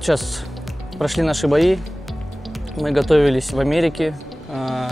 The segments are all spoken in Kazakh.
Вот сейчас прошли наши бои. Мы готовились в Америке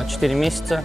4 месяца.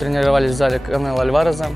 Тренировались в зале Канела Альвареза.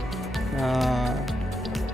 А,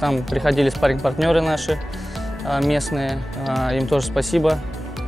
Там приходили спарринг-партнеры наши а, местные. А, Им тоже спасибо.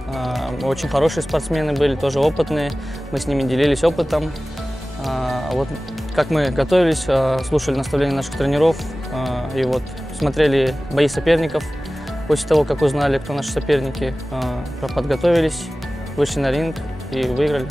А, Очень хорошие спортсмены были, тоже опытные. Мы с ними делились опытом. А, Вот как мы готовились, а, слушали наставления наших тренеров а, и вот смотрели бои соперников. После того, как узнали, кто наши соперники, про- подготовились, вышли на ринг и выиграли.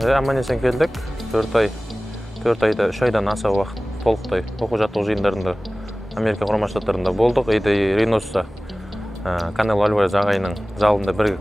Е, аман есен келдік төрт ай төрт айда үш айдан аса уақыт толықтай оқу жаттығу жиындарында америка құрама штаттарында болдық и рейноса канело альварес ағайының залында бір,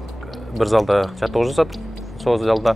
бір залда жаттығу жасадық сол залда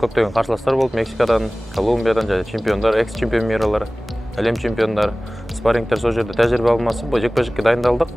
көптеген қарсыластар болды мексикадан колумбиядан және чемпиондар экс чемпион миралар әлем чемпиондары спаррингтер сол жерде тәжірибе алмасып жекпе жекке дайындалдық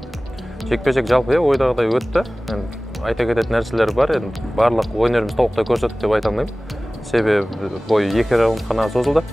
жекпе жек жалпы иә ойдағыдай өтті. Енді айта кететін нәрселер бар. Енді барлық өнерімізді толықтай көрсеттік деп айта алмаймын. Себебі бой екі раунд қана созылды.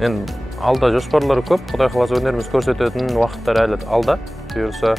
Енді алда жоспарлар көп. Құдай қаласа өнерімізді көрсететін уақыттар әлі алда. Бұйырса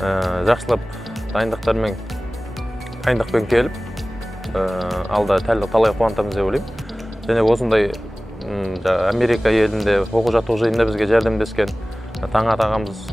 ә, жақсылап дайындықтармен дайындықпен келіп ә, алда талай қуантамыз деп ойлаймын. Және осындай америка елінде оқу жаттығу жиынында бізге жәрдемдескен таңат ағамыз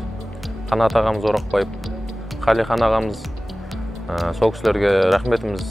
қанат ағамыз орақбаев қалихан ағамыз сол кісілерге рахметіміз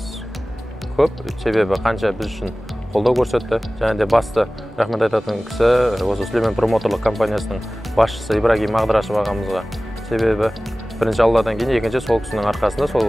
көп. Себебі қанша біз үшін қолдау көрсетті. Және де басты рахмет айтатын кісі осы сүлеймен промоторлық компаниясының басшысы ибрагим ағдырашев ағамызға. Себебі бірінші алладан кейін екінші сол кісінің арқасында сол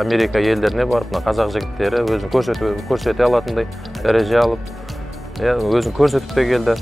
америка елдеріне барып мына қазақ жігіттері өзін көрсете, көрсете алатындай дәреже алып иә өзін көрсетіп те келді.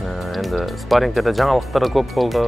Енді спаррингтерде жаңалықтар көп болды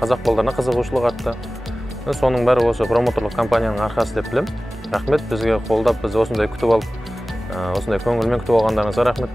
қазақ балдарына қызығушылық артты. Ә, соның бәрі осы промоторлық компанияның арқасы деп білемін. Рахмет бізге қолдап біз осындай күтіп алып ә, осындай көңілмен күтіп алғандарыңызға рахмет.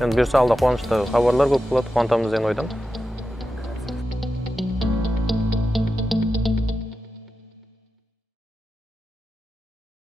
Енді бұйырса алда қуанышты хабарлар көп болады қуантамыз деген ойдамын.